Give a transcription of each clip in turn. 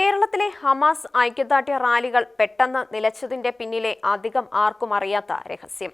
കേരളത്തിലെ ഹമാസ് ഐക്യദാർഢ്യ റാലികൾ പെട്ടെന്ന് നിലച്ചതിന്റെ പിന്നിലെ അധികം ആർക്കും അറിയാത്ത രഹസ്യം.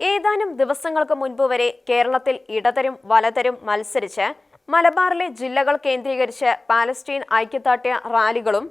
ഏതാനും ദിവസങ്ങൾക്ക് മുൻപ് വരെ കേരളത്തിൽ ഇടതരും വലതരും മത്സരിച്ച് മലബാറിലെ ജില്ലകൾ കേന്ദ്രീകരിച്ച് പാലസ്തീൻ ഐക്യദാർഢ്യ റാലികളും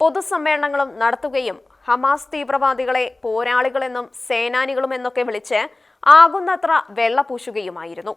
പൊതുസമ്മേളനങ്ങളും നടത്തുകയും ഹമാസ് തീവ്രവാദികളെ പോരാളികളെന്നും സേനാനികളുമെന്നൊക്കെ വിളിച്ച് ആകുന്നത്ര വെള്ളപൂശുകയുമായിരുന്നു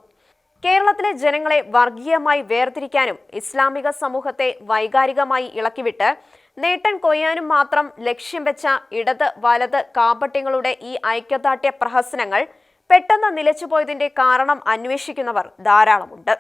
കേരളത്തിലെ ജനങ്ങളെ വർഗീയമായി വേർതിരിക്കാനും ഇസ്ലാമിക സമൂഹത്തെ വൈകാരികമായി ഇളക്കിവിട്ട് നേട്ടം കൊയ്യാനും മാത്രം ലക്ഷ്യം വെച്ച ഇടത് വലത് കാപട്യങ്ങളുടെ ഈ ഐക്യദാർഢ്യ പ്രഹസനങ്ങൾ പെട്ടെന്ന് നിലച്ചുപോയതിന്റെ കാരണം അന്വേഷിക്കുന്നവർ ധാരാളമുണ്ട്.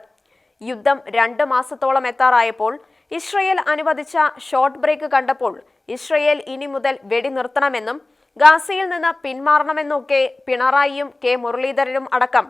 യുദ്ധം രണ്ട് മാസത്തോളം എത്താറായപ്പോൾ ഇസ്രയേൽ അനുവദിച്ച ഷോർട്ട് ബ്രേക്ക് കണ്ടപ്പോൾ ഇസ്രയേൽ ഇനി മുതൽ വെടിനിർത്തണമെന്നും ഗാസയിൽ നിന്ന് പിന്മാറണമെന്നൊക്കെ പിണറായിയും കെ മുരളീധരനും അടക്കം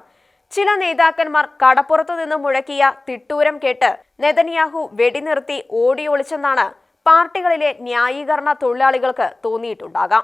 ചില നേതാക്കന്മാർ കടപ്പുറത്തു നിന്ന് മുഴക്കിയ തിട്ടൂരം കേട്ട് നെതന്യാഹു വെടിനിർത്തി ഓടിയൊളിച്ചെന്നാണ് പാർട്ടികളിലെ ന്യായീകരണ തൊഴിലാളികൾക്ക് തോന്നിയിട്ടുണ്ടാകാം.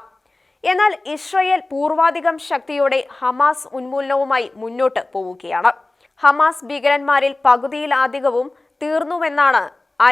എന്നാൽ ഇസ്രയേൽ പൂർവാധികം ശക്തിയോടെ ഹമാസ് ഉന്മൂലനവുമായി മുന്നോട്ട് പോവുകയാണ്. ഹമാസ് ഭീകരന്മാരിൽ പകുതിയിലധികവും തീർന്നുവെന്നാണ്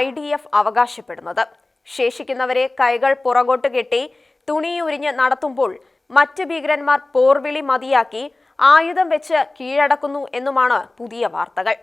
ഐ ഡി എഫ് അവകാശപ്പെടുന്നത്. ശേഷിക്കുന്നവരെ കൈകൾ പുറകോട്ട് കെട്ടി തുണിയുരിഞ്ഞ് നടത്തുമ്പോൾ മറ്റ് ഭീകരന്മാർ പോർവിളി മതിയാക്കി ആയുധം വെച്ച് കീഴടക്കുന്നു എന്നുമാണ് പുതിയ വാർത്തകൾ.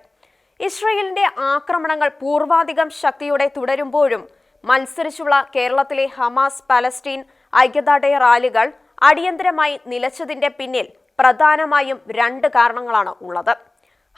ഇസ്രയേലിന്റെ ആക്രമണങ്ങൾ പൂർവാധികം ശക്തിയോടെ തുടരുമ്പോഴും മത്സരിച്ചുള്ള കേരളത്തിലെ ഹമാസ് പലസ്തീൻ ഐക്യദാർഢ്യ റാലികൾ അടിയന്തരമായി നിലച്ചതിന്റെ പിന്നിൽ പ്രധാനമായും രണ്ട് കാരണങ്ങളാണ് ഉള്ളത്.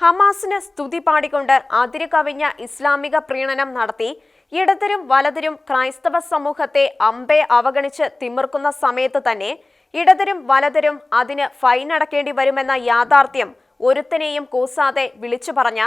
ഹമാസിന് സ്തുതി പാടിക്കൊണ്ട് അതിര് കവിഞ്ഞ ഇസ്ലാമിക പ്രീണനം നടത്തി ഇടതരും വലതരും ക്രൈസ്തവ സമൂഹത്തെ അമ്പെ അവഗണിച്ച് തിമിർക്കുന്ന സമയത്ത് തന്നെ ഇടതരും വലതരും അതിന് ഫൈൻ അടക്കേണ്ടി വരുമെന്ന യാഥാർത്ഥ്യം ഒരുത്തനെയും കൂസാതെ വിളിച്ചു പറഞ്ഞ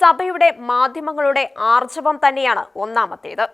സഭയുടെ മാധ്യമങ്ങളുടെ ആർജവം തന്നെയാണ് ഒന്നാമത്തേത്.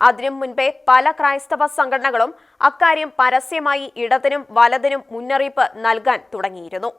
അതിനു മുൻപേ പല ക്രൈസ്തവ സംഘടനകളും അക്കാര്യം പരസ്യമായി ഇടതിനും വലതിനും മുന്നറിയിപ്പ് നൽകാൻ തുടങ്ങിയിരുന്നു.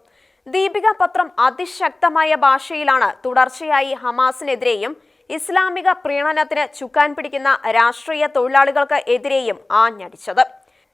ദീപിക പത്രം അതിശക്തമായ ഭാഷയിലാണ് തുടർച്ചയായി ഹമാസിനെതിരെയും ഇസ്ലാമിക പ്രീണനത്തിന് ചുക്കാൻ പിടിക്കുന്ന രാഷ്ട്രീയ തൊഴിലാളികൾക്ക് എതിരെയും ആഞ്ഞടിച്ചത്.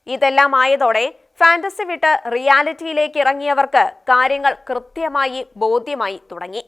ഇതെല്ലാം ആയതോടെ ഫാന്റസി വിട്ട് റിയാലിറ്റിയിലേക്ക് ഇറങ്ങിയവർക്ക് കാര്യങ്ങൾ കൃത്യമായി ബോധ്യമായി തുടങ്ങി.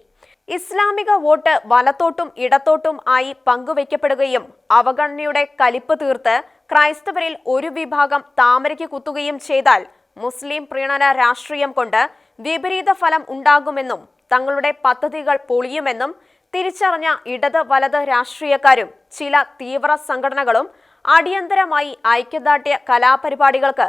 ഇസ്ലാമിക വോട്ട് വലത്തോട്ടും ഇടത്തോട്ടും ആയി പങ്കുവയ്ക്കപ്പെടുകയും അവഗണനയുടെ കലിപ്പ് തീർത്ത് ക്രൈസ്തവരിൽ ഒരു വിഭാഗം താമരയ്ക്ക് കുത്തുകയും ചെയ്താൽ മുസ്ലിം പ്രീണന രാഷ്ട്രീയം കൊണ്ട് വിപരീത ഫലം ഉണ്ടാകുമെന്നും തങ്ങളുടെ പദ്ധതികൾ പൊളിയുമെന്നും തിരിച്ചറിഞ്ഞ ഇടത് വലത് രാഷ്ട്രീയക്കാരും ചില തീവ്ര സംഘടനകളും അടിയന്തരമായി ഐക്യദാർഢ്യ കലാപരിപാടികൾക്ക്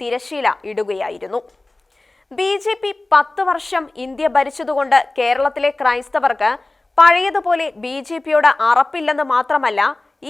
തിരശീല ഇടുകയായിരുന്നു. ബി ജെ പി പത്ത് വർഷം ഇന്ത്യ ഭരിച്ചതുകൊണ്ട് കേരളത്തിലെ ക്രൈസ്തവർക്ക് പഴയതുപോലെ ബി ജെ പിയോട് അറപ്പില്ലെന്ന് മാത്രമല്ല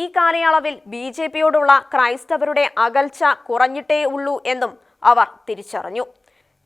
ഈ കാലയളവിൽ ബി ജെ പിയോടുള്ള ക്രൈസ്തവരുടെ അകൽച്ച കുറഞ്ഞിട്ടേ ഉള്ളൂ എന്നും അവർ തിരിച്ചറിഞ്ഞു.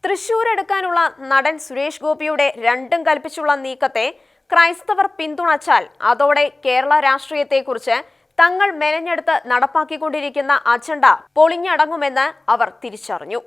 തൃശൂർ എടുക്കാനുള്ള നടൻ സുരേഷ് ഗോപിയുടെ രണ്ടും കൽപ്പിച്ചുള്ള നീക്കത്തെ ക്രൈസ്തവർ പിന്തുണച്ചാൽ അതോടെ കേരള രാഷ്ട്രീയത്തെക്കുറിച്ച് തങ്ങൾ മെനഞ്ഞെടുത്ത് നടപ്പാക്കിക്കൊണ്ടിരിക്കുന്ന അജണ്ട പൊളിഞ്ഞടങ്ങുമെന്ന് അവർ തിരിച്ചറിഞ്ഞു.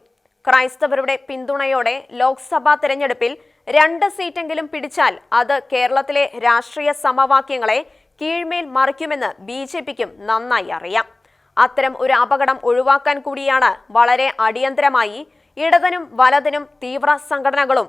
ക്രൈസ്തവരുടെ പിന്തുണയോടെ ലോക്സഭാ തെരഞ്ഞെടുപ്പിൽ രണ്ട് സീറ്റെങ്കിലും പിടിച്ചാൽ അത് കേരളത്തിലെ രാഷ്ട്രീയ സമവാക്യങ്ങളെ കീഴ്മേൽ മറിക്കുമെന്ന് ബി ജെ പിക്കും നന്നായി അറിയാം. അത്തരം ഒരു അപകടം ഒഴിവാക്കാൻ കൂടിയാണ് വളരെ അടിയന്തരമായി ഇടതനും വലതിനും തീവ്ര സംഘടനകളും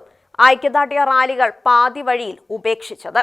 ഐക്യദാർഢ്യ റാലികൾ പാതി വഴിയിൽ ഉപേക്ഷിച്ചത്.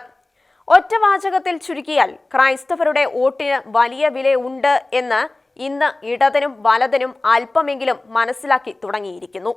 ഒറ്റവാചകത്തിൽ ചുരുക്കിയാൽ ക്രൈസ്തവരുടെ വോട്ടിന് വലിയ വില ഉണ്ട് എന്ന് ഇന്ന് ഇടതനും വലതനും അല്പമെങ്കിലും മനസ്സിലാക്കി തുടങ്ങിയിരിക്കുന്നു.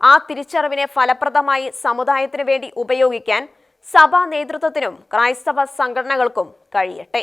ആ തിരിച്ചറിവിനെ ഫലപ്രദമായി സമുദായത്തിന് വേണ്ടി ഉപയോഗിക്കാൻ സഭാ നേതൃത്വത്തിനും ക്രൈസ്തവ സംഘടനകൾക്കും കഴിയട്ടെ.